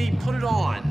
Jimmy, put it on.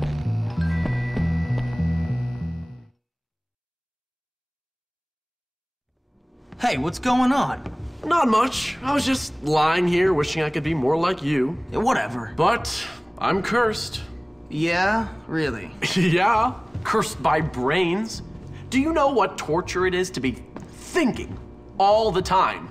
Hey, what's going on? Not much. I was just lying here wishing I could be more like you. Yeah, whatever. But I'm cursed. Yeah, really. yeah, cursed by brains. Do you know what torture it is to be thinking all the time?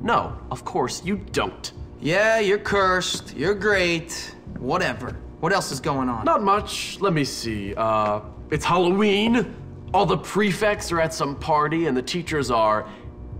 No, of course you don't. Yeah, you're cursed. You're great. Whatever. What else is going on? Not much. Let me see. Uh, it's Halloween. All the prefects are at some party, and the teachers are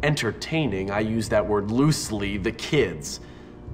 entertaining. I use that word loosely, the kids.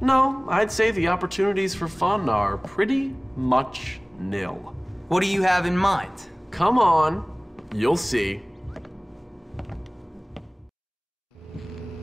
No, I'd say the opportunities for fun are pretty much nil. What do you have in mind? Come on, you'll see.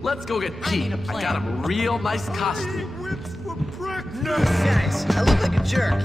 Let's go get Pete. I, got him a real nice costume. No thanks. I look like a jerk.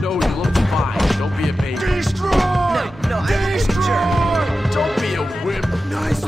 No, you look fine. Don't be a baby. Destroy! No, no, I look like a jerk. Don't be a whip. Nice.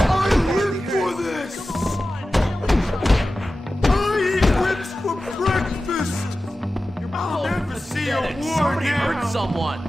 I live for this. I eat whips for breakfast. I'll never see a war Somebody now. hurt someone.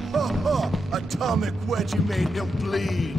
Atomic wedgie made him bleed.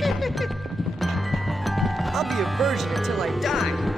Way. I'll be a virgin until I die.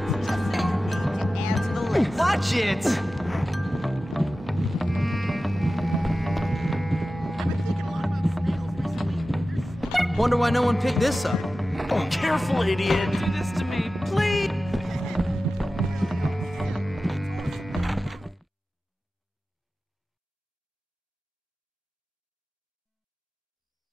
Watch it! Wonder why no one picked this up. Oh, Careful, idiot.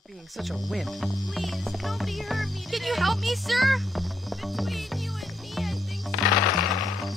Stop being such a wimp. Please, nobody hurt me. Can you help me, sir? Between you and me, I think so.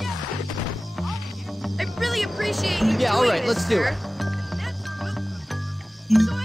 Yeah. I really appreciate you Yeah, all doing right, this, let's do sir. it.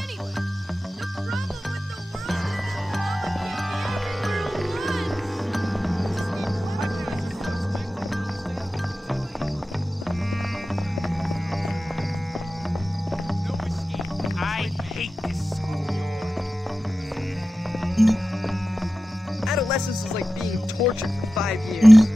Tortured for five years.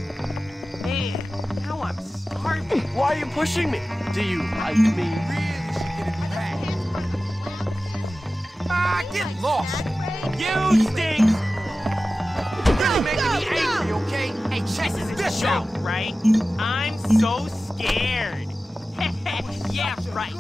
Man, now I'm starving. Why are you pushing me? Do you like me? really Ah, get lost. You stink. Really making me angry, okay? Hey, check this out, right? I'm so scared. yeah, right.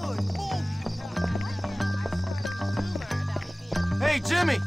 Hey, Jimmy.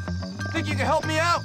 Think you can help me out?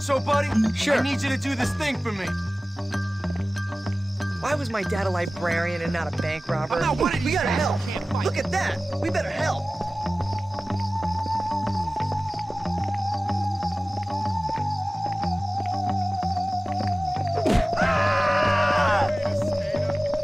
So, buddy, Sure. I need you to do this thing for me. Why was my dad a librarian and not a bank robber? I'm not one of we gotta help. who can't fight. Look at that. We better help.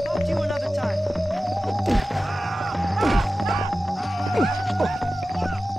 Help you another time.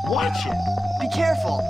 Watch it. Be careful.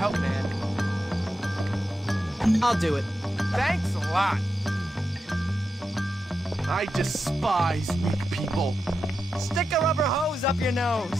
Help, man. I'll do it. Thanks a lot. I despise weak people. Stick a rubber hose up your nose.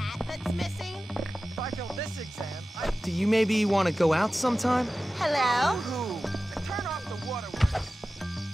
hat that's missing. If I fail this exam, I... Do you maybe want to go out sometime? Hello? Who? Turn off the waterworks.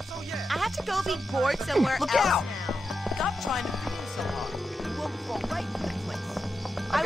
So yeah. I have to go be bored somewhere Look else out. now. Stop trying to beam so hard. You will fall right in the place.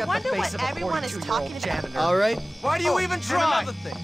I got the wonder face what of a everyone is 42-year-old talking about. janitor. All right. Why do you Oh, even try? another thing.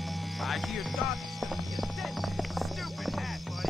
I hear Doc is gonna get dead. Stupid hat, buddy.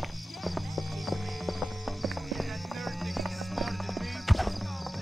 That nerd thinks he's smarter than me.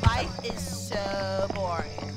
Life is so boring.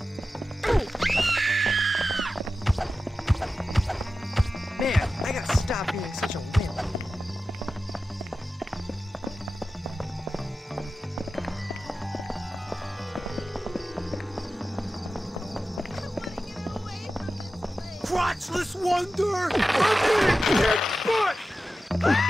matchless wonder!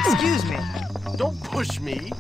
Excuse me. Don't push me.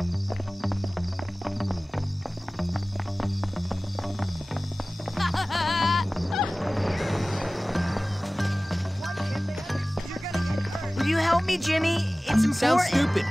Will you help me, Jimmy? It's important. Sounds stupid.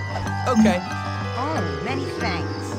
Okay. Oh, many thanks.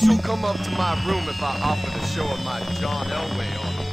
She'll come up to my room if I offer to show her my John Elway autograph.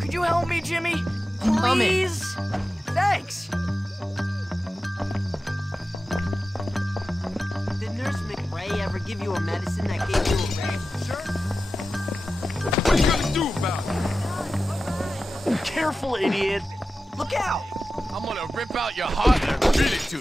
Could you help me, Jimmy? Come in. Please? Give you a medicine that gave you a rash? Sure. What you gonna do about it? Careful, idiot. Look out! I'm gonna rip out your heart and feed it to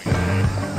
you.